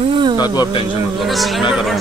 काकू आप टेंशन मत लो मैं कर रहा हूँ।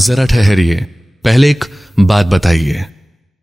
जरा ठहरिए। पहले एक बात बताइए।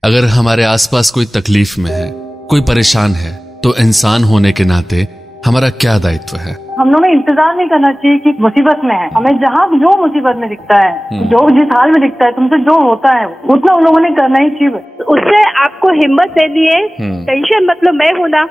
अगर हमारे आसपास कोई तकलीफ़ में है कोई परेशान है तो इंसान होने के नाते हमारा क्या दायित्व है? हम लोगों ने इंतज़ार नहीं करना चाहिए कि मुसीबत में है। हमें जहाँ जो मुसीबत में दिखता है जो जिस हाल में दिखता है तुमसे जो होता है उतना उन लोगों ने करना ही चाहिए। उससे आपको हिम्मत दे दिए टेंशन मतलब मैं हूँ ना।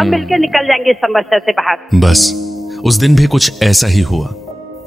हम मिलकर निकल जाएँगे इस समस्या से बाहर। बस उस दिन भी कुछ ऐसा ही हुआ।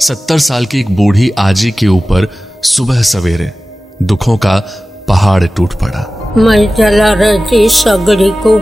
सत्तर साल की एक बूढ़ी आजी के ऊपर सुबह सवेरे दुखों का पहाड़ टूट पड़ा। मैं जला रही सगड़ी को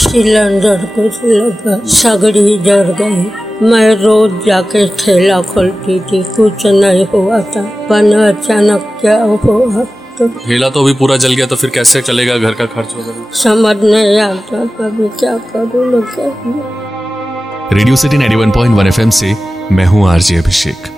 सिलेंडर कुछ लगा सगड़ी जल गई। मैं रोज जाके ठेला खोलती थी कुछ नहीं हुआ था। पर अचानक क्या हुआ तो ठेला तो अभी पूरा जल गया तो फिर कैसे चलेगा घर का खर्च वगैरह? समझ नहीं आता अभी क्या करूँ ना क्या करूँ। रेडियो सिटी 91.1 एफएम से मैं हूँ आरजे अभिषेक।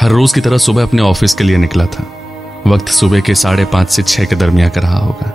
हर रोज की तरह सुबह अपने ऑफ़िस के लिए निकला था। वक्त सुबह के साढ़े पाँच से छह के दरमियान का रहा होगा।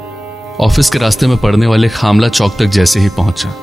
ऑफ़िस के रास्ते में पड़ने वाले खामला चौक तक जैसे ही पहुँचा।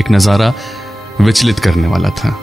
एक नज़ारा विचलित करने वाला था।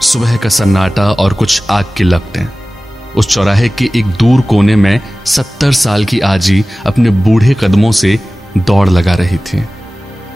सुबह का सन्नाटा और कुछ आग की लपटें। उस चौराहे के एक दूर कोने में सत्तर साल की आजी अपने बूढ़े कदमों से दौड़ लगा रही थी।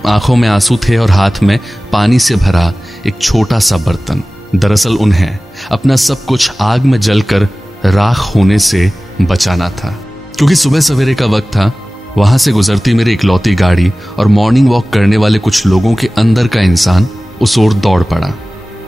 आँखों में आँसू थे और हाथ में पानी से भरा एक छोटा सा बर्तन। दरअसल उन्हें अपना सब कुछ आग में जलकर राख होने से बचाना था। क्योंकि सुबह सवेरे का वक्त था, वहाँ से गुजरती मेरी इकलौती गाड़ी और मॉर्निंग वॉक करने वाले कुछ लोगों के अंदर का इंसान उस ओर दौड़ पड़ा।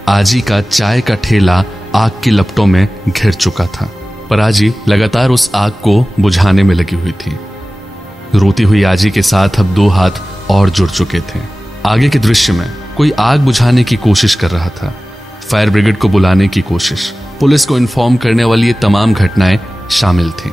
आजी का चाय का ठेला आग की लपटों में घिर चुका था। पर आजी लगातार उस आग को बुझाने में लगी हुई थी। रोती हुई आजी के साथ अब दो हाथ और जुड़ चुके थे। आगे के दृश्य में कोई आग बुझाने की कोशिश कर रहा था। फायर ब्रिगेड को बुलाने की कोशिश, पुलिस को इन्फॉर्म करने वाली ये तमाम घटनाएँ शामिल थी।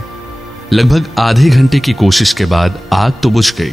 लगभग आधे घंटे की कोशिश के बाद आग तो बुझ गई,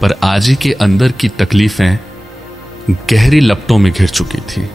पर आजी के अंदर की तकलीफें गहरी लपटों में घिर चुकी थी।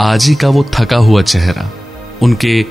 आजी का वो थका हुआ चेहरा उनके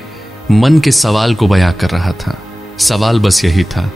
मन के सवाल को बयां कर रहा था। सवाल बस यही था,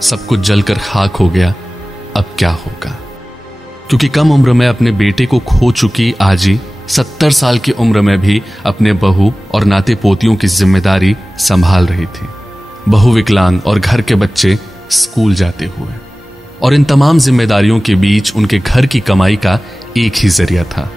सब कुछ जलकर खाक हो गया, अब क्या होगा? क्योंकि कम उम्र में अपने बेटे को खो चुकी आजी, सत्तर साल की उम्र में भी अपने बहू और नाते पोतियों की ज़िम्मेदारी संभाल रही थी। बहु विकलांग और घर के बच्चे स्कूल जाते हुए। और इन तमाम जिम्मेदारियों के बीच उनके घर की कमाई का एक ही ज़रिया था।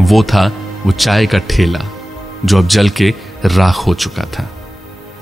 वो था वो चाय का ठेला, जो अब जल के राख हो चुका था।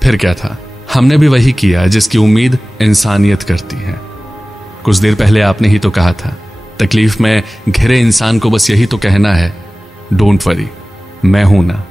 फिर क्या था? हमने भी वही किया जिसकी उम्मीद इंसानियत करती है। कुछ देर पहले आपने ही तो कहा था, तकलीफ़ में घिरे इंसान को बस यही तो कहना है डोंट वरी मैं हूँ ना।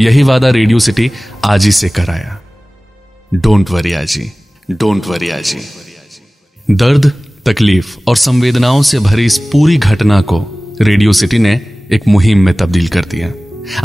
यही वादा रेडियो सिटी आजी से कराया। डोंट वरी आजी डोंट वरी आजी। दर्द, तकलीफ़ और संवेदनाओं से भरी इस पूरी घटना को रेडियो सिटी ने एक मुहिम में तब्दील कर दिया।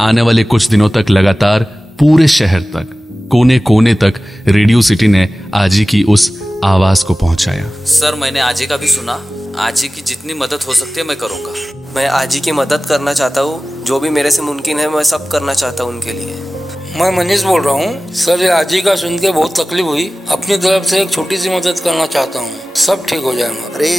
आने वाले कुछ दिनों तक लगातार पूरे शहर तक कोने कोने तक रेडियो सिटी ने आजी की उस आवाज़ को पहुँचाया। सर, मैंने आजी का भी सुना। आजी की जितनी मदद हो सकती है मैं करूँगा। मैं आजी की मदद करना चाहता हूँ। जो भी मेरे से मुमकिन है मैं सब करना चाहता हूँ उनके लिए। मैं मनीष बोल रहा हूँ। सर ये आजी का सुन के बहुत तकलीफ़ हुई। अपनी तरफ़ से एक छोटी सी मदद करना चाहता हूँ। सब ठीक हो जाएगा। अरे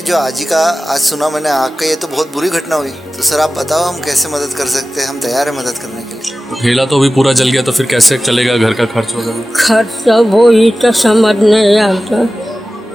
जो आजी का आज सुना मैंने आग का ये तो बहुत बुरी घटना हुई। तो सर आप बताओ हम कैसे मदद कर सकते हैं? हम तैयार है मदद करने के लिए। ठेला तो अभी पूरा जल गया तो फिर कैसे चलेगा? घर का खर्च वगैरह खर्चा वो ही तो समझ नहीं आता।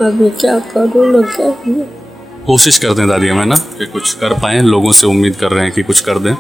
अभी क्या करूँ कोशिश करते हैं दादी हमें ना? कि कुछ कर पाए लोगों से उम्मीद कर रहे हैं कि कुछ कर दें।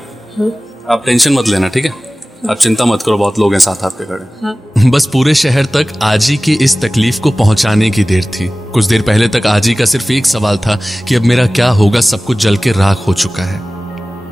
आप टेंशन मत लेना ठीक है? आप चिंता मत करो बहुत लोग हैं साथ आपके खड़े। बस पूरे शहर तक आजी की इस तकलीफ़ को पहुँचाने की देर थी। कुछ देर पहले तक आजी का सिर्फ़ एक सवाल था कि अब मेरा क्या होगा सब कुछ जल के राख हो चुका है।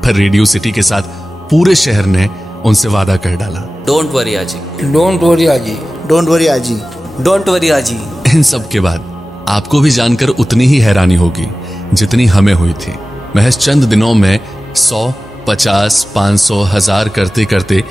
पर रेडियो सिटी के साथ पूरे शहर ने उनसे वादा कर डाला। डोंट वरी आजी। डोंट वरी आजी। डोंट वरी आजी। डोंट वरी आजी। इन सब के बाद आपको भी जानकर उतनी ही हैरानी होगी जितनी हमें हुई थी। महज चंद दिनों में सौ पचास, पाँच सौ, हज़ार करते करते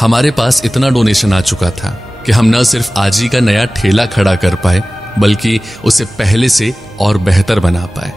हमारे पास इतना डोनेशन आ चुका था कि हम न सिर्फ़ आजी का नया ठेला खड़ा कर पाए, बल्कि उसे पहले से और बेहतर बना पाए।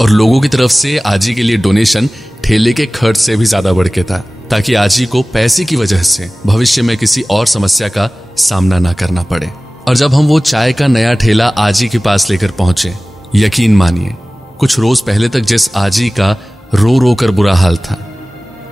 और लोगों की तरफ़ से आजी के लिए डोनेशन ठेले के खर्च से भी ज़्यादा बढ़ के था, ताकि आजी को पैसे की वजह से भविष्य में किसी और समस्या का सामना ना करना पड़े। और जब हम वो चाय का नया ठेला आजी के पास लेकर पहुँचे, यकीन मानिए, कुछ रोज पहले तक जिस आजी का रो रो कर बुरा हाल था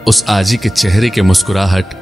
उस आजी के चेहरे के मुस्कुराहट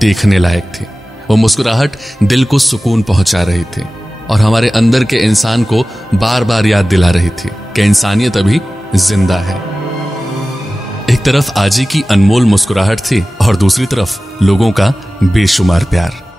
देखने लायक थी। वो मुस्कुराहट दिल को सुकून पहुँचा रही थी और हमारे अंदर के इंसान को बार बार याद दिला रही थी कि इंसानियत अभी ज़िंदा है। एक तरफ़ आजी की अनमोल मुस्कुराहट थी और दूसरी तरफ़ लोगों का बेशुमार प्यार।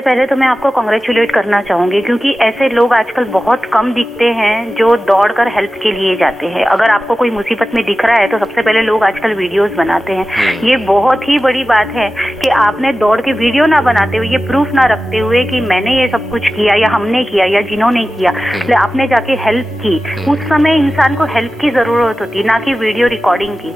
सबसे पहले तो मैं आपको कॉन्ग्रेचुलेट करना चाहूँगी क्योंकि ऐसे लोग आजकल बहुत कम दिखते हैं जो दौड़कर हेल्प के लिए जाते हैं। अगर आपको कोई मुसीबत में दिख रहा है तो सबसे पहले लोग आजकल वीडियोस बनाते हैं। हम्म। ये बहुत ही बड़ी बात है कि आपने दौड़ के वीडियो ना बनाते हुए ये प्रूफ ना रखते हुए कि मैंने ये सब कुछ किया या हमने किया या जिन्होंने किया। हम्म। आपने जाके हेल्प की। हम्म। उस समय इंसान को हेल्प की ज़रूरत होती ना कि वीडियो रिकॉर्डिंग की।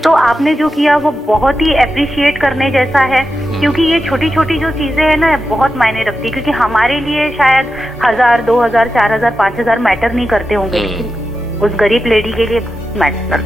तो आपने जो किया वो बहुत ही अप्रिशिएट करने जैसा है क्योंकि ये छोटी छोटी जो चीज़ें है ना बहुत मायने रखती है क्योंकि हमारे लिए शायद हज़ार दो हज़ार चार हज़ार पाँच हज़ार मैटर नहीं करते होंगे हम्म। लेकिन उस गरीब लेडी के लिए मैटर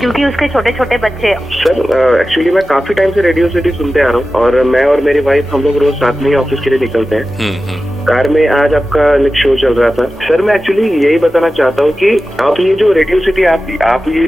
क्योंकि उसके छोटे छोटे बच्चे सर एक्चुअली मैं काफ़ी टाइम से रेडियो सिटी सुनते आ रहा हूँ और मैं और मेरी वाइफ हम लोग रोज साथ में ही ऑफ़िस के लिए निकलते हैं। हम्म, हम्म। कार में आज आपका एक शो चल रहा था। सर मैं एक्चुअली यही बताना चाहता हूँ कि आप ये जो रेडियो सिटी आप आप ये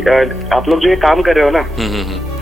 आप लोग जो ये काम कर रहे हो ना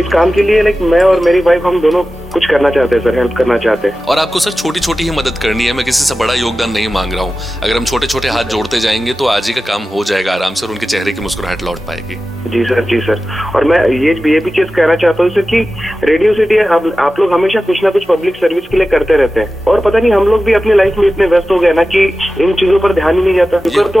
इस काम के लिए लाइक मैं और मेरी वाइफ हम दोनों कुछ करना चाहते हैं सर हेल्प करना चाहते हैं। और आपको सर छोटी छोटी ही मदद करनी है मैं किसी से बड़ा योगदान नहीं मांग रहा हूँ। अगर हम छोटे छोटे हाथ जोड़ते जाएँगे तो आज ही का काम हो जाएगा आराम से और उनके चेहरे की मुस्कुराहट लौट पाएगी। जी सर जी सर और मैं ये ये भी चीज़ कहना चाहता हूँ सर कि रेडियो सिटी आप, आप लोग हमेशा कुछ ना कुछ पब्लिक सर्विस के लिए करते रहते हैं। और पता नहीं हम लोग भी अपनी लाइफ में इतने व्यस्त हो गए ना कि इन चीज़ों पर ध्यान ही नहीं जाता। शुक्र तो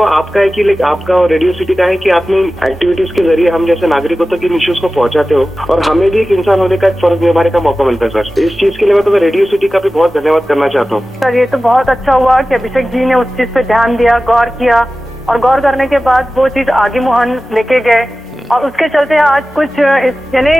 आपका है की आपका और रेडियो सिटी का है की आपने एक्टिविटीज़ के ज़रिए हम जैसे नागरिकों तक इन इश्यूज़ को पहुंचाते हो। और हमें भी एक इंसान होने का एक फ़र्ज़ निभाने का मौका मिलता है सर इस चीज़ के लिए मैं तो रेडियो सिटी का भी बहुत धन्यवाद करना चाहता हूँ सर ये तो बहुत अच्छा हुआ कि अभिषेक जी ने उस चीज़ पे ध्यान दिया गौर किया और गौर करने के बाद वो चीज़ आगे मुहन लेके गए और उसके चलते आज कुछ यानी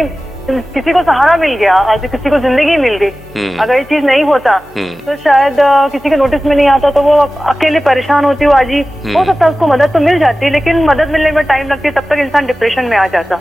किसी को सहारा मिल गया आज किसी को ज़िंदगी मिल गई हम्म। अगर ये चीज़ नहीं होता हम्म। तो शायद किसी के नोटिस में नहीं आता तो वो अकेले परेशान होती हुआ आज ही हो हम्म। सकता है उसको मदद तो मिल जाती लेकिन मदद मिलने में टाइम लगती है तब तक इंसान डिप्रेशन में आ जाता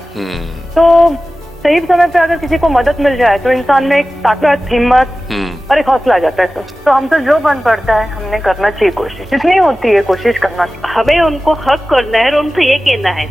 तो सही समय पे अगर किसी को मदद मिल जाए तो इंसान में एक ताकत हिम्मत और एक हौसला आ जाता है। सर तो हमसे जो बन पड़ता है हमने करना चाहिए कोशिश। जितनी होती है कोशिश करना। हमें उनको हक करना है और उनसे ये कहना है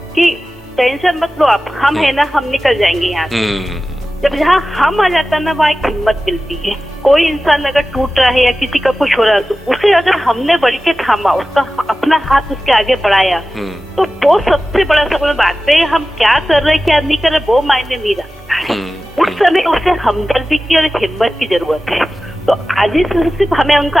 कि टेंशन मत लो आप हम है ना हम निकल जाएँगे यहाँ से। हम्म। जब जहाँ हम आ जाता है ना वहाँ एक हिम्मत मिलती है। कोई इंसान अगर टूट रहा है या किसी का कुछ हो रहा है तो उसे अगर हमने बढ़ के थामा उसका अपना हाथ उसके आगे बढ़ाया हम्म। तो वो सबसे बड़ा सब बात है हम क्या कर रहे हैं क्या नहीं कर रहे वो मायने नहीं रहा हम्म। उस समय उसे हमदर्दी की और हिम्मत की ज़रूरत है तो आज इस सिर्फ़ हमें उनका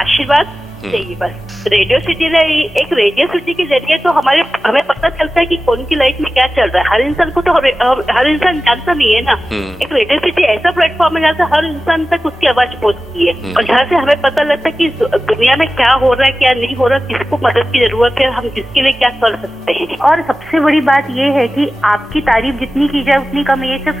आशीर्वाद चाहिए बस। रेडियो सिटी ने एक रेडियो सिटी के ज़रिए तो हमारे हमें पता चलता है कि कौन की लाइफ में क्या चल रहा है। हर इंसान को तो हर इंसान जानता नहीं है ना। हम्म। एक रेडियो सिटी ऐसा प्लेटफॉर्म है जहाँ से हर इंसान तक उसकी आवाज़ पहुँचती है। हम्म। और जहाँ से हमें पता लगता है कि दुनिया में क्या हो रहा है क्या नहीं हो रहा किसको मदद की ज़रूरत है हम किसके लिए क्या कर सकते हैं। और सबसे बड़ी बात ये है की आपकी तारीफ़ जितनी की जाए उतनी कम ये सिर्फ़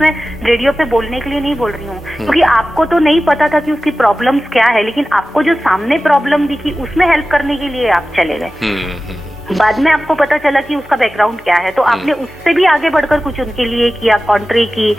मैं रेडियो पे बोलने के लिए नहीं बोल रही हूँ। हम्म। क्योंकि आपको तो नहीं पता था कि उसकी प्रॉब्लम्स क्या है लेकिन आपको जो सामने प्रॉब्लम दिखी उसमें हेल्प करने के लिए आप चले गए हम्म, हम्म। बाद में आपको पता चला कि उसका बैकग्राउंड क्या है। तो आपने हम्म। उससे भी आगे बढ़कर कुछ उनके लिए किया कॉन्ट्री की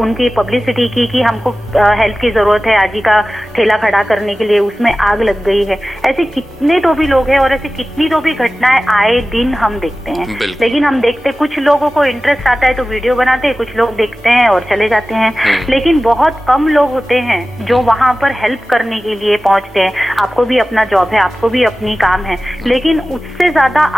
उनकी पब्लिसिटी की कि हमको हेल्प की ज़रूरत है आजी का ठेला खड़ा करने के लिए उसमें आग लग गई है। ऐसे कितने तो भी लोग हैं और ऐसे कितनी तो भी घटनाएँ आए दिन हम देखते हैं। लेकिन हम देखते कुछ लोगों को इंटरेस्ट आता है तो वीडियो बनाते हैं कुछ लोग देखते हैं और चले जाते हैं। हम्म। लेकिन बहुत कम लोग होते हैं जो वहाँ पर हेल्प करने के लिए पहुँचते हैं। आपको भी अपना जॉब है आपको भी अपनी काम है। लेकिन उससे ज़्यादा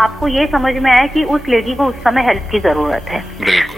आपको ये समझ में आया कि उस लेडी को उस समय हेल्प की ज़रूरत है।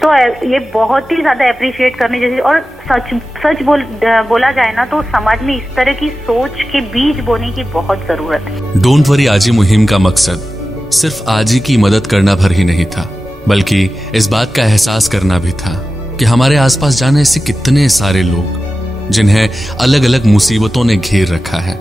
तो ये बहुत ही ज़्यादा अप्रिशिएट करने जैसी और सच सच बोल बोला जाए ना तो समाज में इस तरह की सोच के बीज बोने की बहुत ज़रूरत है। डोंट वरी आजी मुहिम का मकसद सिर्फ़ आजी की मदद करना भर ही नहीं था बल्कि इस बात का एहसास करना भी था कि हमारे आसपास जाने से कितने सारे लोग जिन्हें अलग अलग मुसीबतों ने घेर रखा है।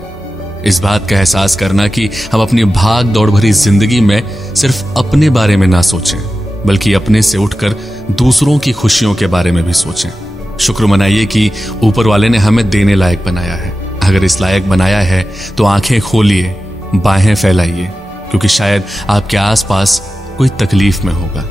इस बात का एहसास करना कि हम अपनी भाग दौड़ भरी ज़िंदगी में सिर्फ़ अपने बारे में ना सोचें, बल्कि अपने से उठकर दूसरों की खुशियों के बारे में भी सोचें। शुक्र मनाइए कि ऊपर वाले ने हमें देने लायक बनाया है। अगर इस लायक बनाया है तो आँखें खोलिए, बाहें फैलाइए, क्योंकि शायद आपके आसपास कोई तकलीफ़ में होगा।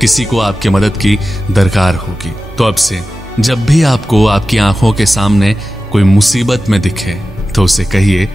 किसी को आपकी मदद की दरकार होगी। तो अब से, जब भी आपको आपकी आँखों के सामने कोई मुसीबत में दिखे तो उसे कहिए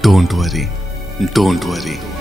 Don't worry. Don't worry.